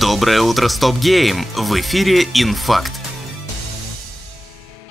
Доброе утро, Стоп Гейм! В эфире Инфакт.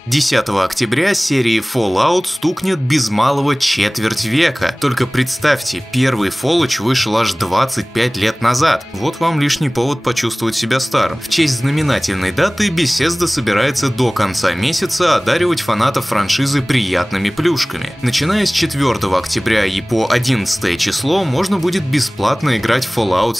10 октября серии Fallout стукнет без малого четверть века. Только представьте, первый Fallout вышел аж 25 лет назад. Вот вам лишний повод почувствовать себя старым. В честь знаменательной даты Bethesda собирается до конца месяца одаривать фанатов франшизы приятными плюшками. Начиная с 4 октября и по 11 число можно будет бесплатно играть в Fallout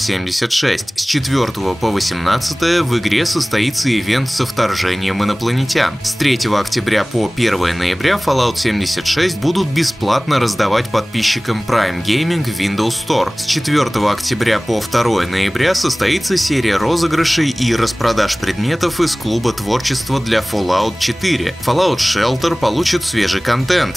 76. С 4 по 18 в игре состоится ивент со вторжением инопланетян. С 3 октября по 1 ноября Fallout 76 будут бесплатно раздавать подписчикам Prime Gaming в Windows Store. С 4 октября по 2 ноября состоится серия розыгрышей и распродаж предметов из клуба творчества для Fallout 4. Fallout Shelter получит свежий контент,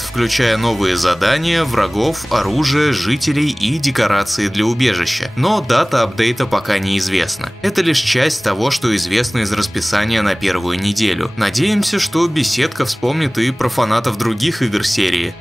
включая новые задания, врагов, оружие, жителей и декорации для убежища. Но дата апдейта пока неизвестна. Это лишь часть того, что известно из расписания на первую неделю. Надеемся, что беседка вспомнит и про фанатов других игр серии.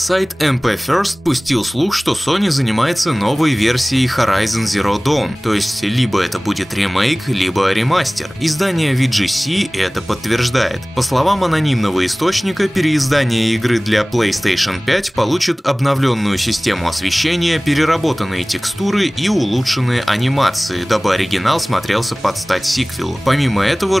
Сайт MP First пустил слух, что Sony занимается новой версией Horizon Zero Dawn, то есть либо это будет ремейк, либо ремастер. Издание VGC это подтверждает. По словам анонимного источника, переиздание игры для PlayStation 5 получит обновленную систему освещения, переработанные текстуры и улучшенные анимации, дабы оригинал смотрелся под стать сиквелу. Помимо этого,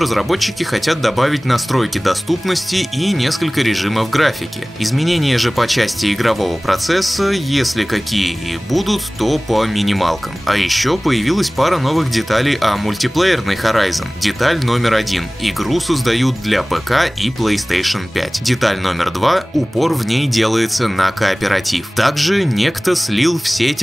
разработчики хотят добавить настройки доступности и несколько режимов графики. Изменения же по части части игрового процесса, если какие и будут, то по минималкам. А еще появилась пара новых деталей о мультиплеерной Horizon. Деталь номер один. Игру создают для ПК и PlayStation 5. Деталь номер два. Упор в ней делается на кооператив. Также некто слил в сеть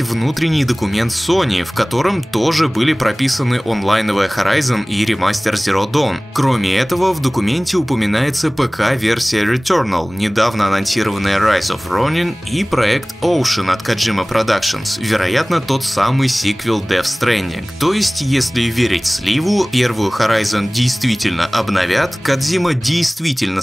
внутренний документ Sony, в котором тоже были прописаны онлайновая Horizon и ремастер Zero Dawn. Кроме этого, в документе упоминается ПК-версия Returnal, недавно анонсированная Rise of Ronin и проект Ocean от Kojima Productions, вероятно тот самый сиквел Death Stranding. То есть, если верить сливу, первую Horizon действительно обновят, Кадзима действительно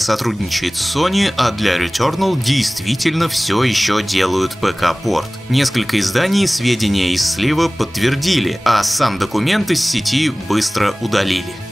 сотрудничает с Sony, а для Returnal действительно все еще делают ПК-порт. Несколько изданий сведения из слива подтвердили, а сам документ из сети быстро удалили.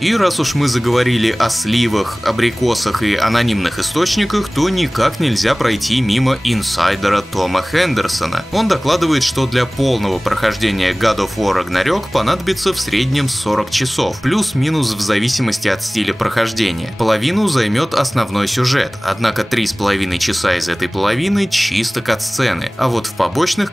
И раз уж мы заговорили о сливах, абрикосах и анонимных источниках, то никак нельзя пройти мимо инсайдера Тома Хендерсона. Он докладывает, что для полного прохождения God of War Ragnarok понадобится в среднем 40 часов, плюс-минус в зависимости от стиля прохождения. Половину займет основной сюжет, однако 3,5 часа из этой половины чисто кат-сцены, а вот в побочных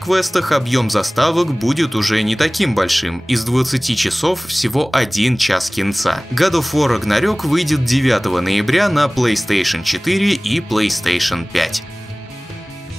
квестах объем заставок будет уже не таким большим, из 20 часов всего 1 час кинца. God of War Ragnarok выйдет 9 ноября на PlayStation 4 и PlayStation 5.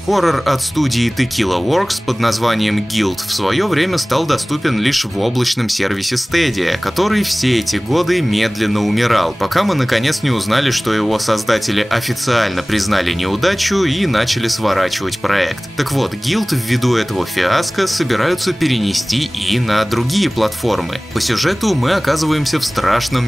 Хоррор от студии Tequila Works под названием Guild в свое время стал доступен лишь в облачном сервисе Stadia, который все эти годы медленно умирал, пока мы наконец не узнали, что его создатели официально признали неудачу и начали сворачивать проект. Так вот, Guild ввиду этого фиаско собираются перенести и на другие платформы. По сюжету мы оказываемся в страшном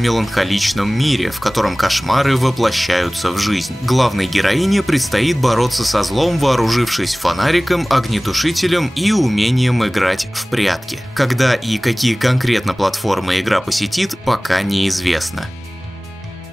меланхоличном мире, в котором кошмары воплощаются в жизнь. Главной героине предстоит бороться со злом вооруженным вооружившись фонариком, огнетушителем и умением играть в прятки. Когда и какие конкретно платформы игра посетит, пока неизвестно.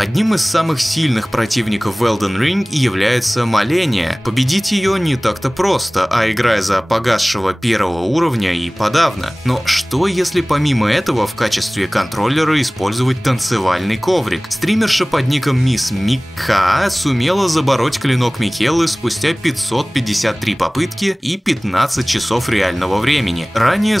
Одним из самых сильных противников в Elden Ring является Моления. Победить ее не так-то просто, а играя за погасшего первого уровня и подавно. Но что если помимо этого в качестве контроллера использовать танцевальный коврик? Стримерша под ником Мисс Микка сумела забороть клинок Микелы спустя 553 попытки и 15 часов реального времени. Ранее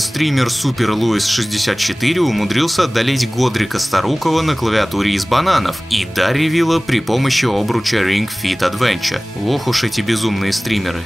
стример Супер Луис 64 умудрился одолеть Годрика Старукова на клавиатуре из бананов, и Дарья Вилла при помощи обруча Ring Fit Adventure. Ох уж эти безумные стримеры.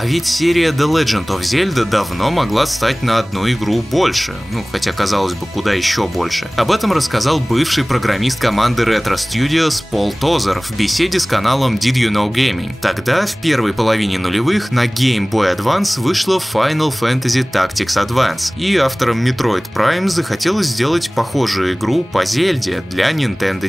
А ведь серия The Legend of Zelda давно могла стать на одну игру больше, ну хотя казалось бы куда еще больше. Об этом рассказал бывший программист команды Retro Studios Пол Тозер в беседе с каналом Did You Know Gaming. Тогда, в первой половине нулевых, на Game Boy Advance вышла Final Fantasy Tactics Advance, и авторам Metroid Prime захотелось сделать похожую игру по Зельде для Nintendo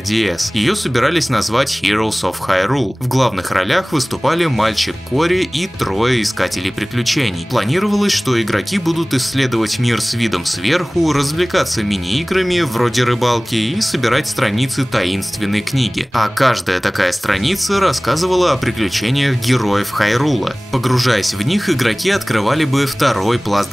DS. Ее собирались назвать Heroes of Hyrule. В главных ролях выступали мальчик Кори и трое сообщества искателей приключений. Планировалось, что игроки будут исследовать мир с видом сверху, развлекаться мини-играми вроде рыбалки и собирать страницы таинственной книги. А каждая такая страница рассказывала о приключениях героев Хайрула. Погружаясь в них, игроки открывали бы второй пласт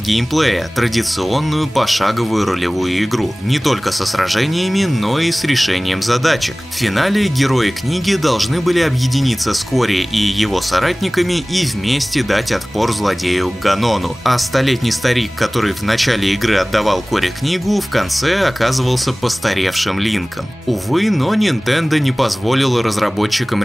геймплея, традиционную пошаговую ролевую игру, не только со сражениями, но и с решением задачек. В финале герои книги должны были объединиться с Кори и его соратниками и вместе дать отпор злодею Ганону. А столетний старик, который в начале игры отдавал Кори книгу, в конце оказывался постаревшим Линком. Увы, но Nintendo не позволила разработчикам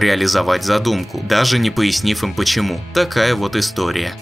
реализовать задумку, даже не пояснив им почему. Такая вот история.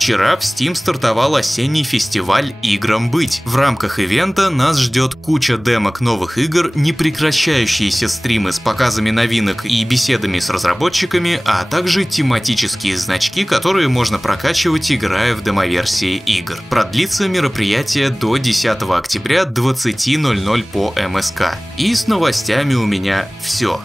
Вчера в Steam стартовал осенний фестиваль «Играм быть». В рамках ивента нас ждет куча демок новых игр, непрекращающиеся стримы с показами новинок и беседами с разработчиками, а также тематические значки, которые можно прокачивать, играя в демоверсии игр. Продлится мероприятие до 10 октября 20.00 по МСК. И с новостями у меня все.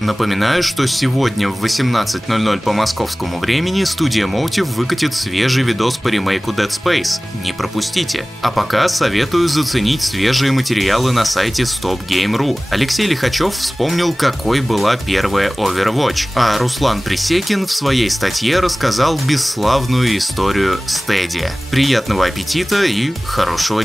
Напоминаю, что сегодня в 18.00 по московскому времени студия Motive выкатит свежий видос по ремейку Dead Space. Не пропустите. А пока советую заценить свежие материалы на сайте StopGame.ru. Алексей Лихачев вспомнил, какой была первая Overwatch, а Руслан Присекин в своей статье рассказал бесславную историю Stadia. Приятного аппетита и хорошего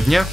дня!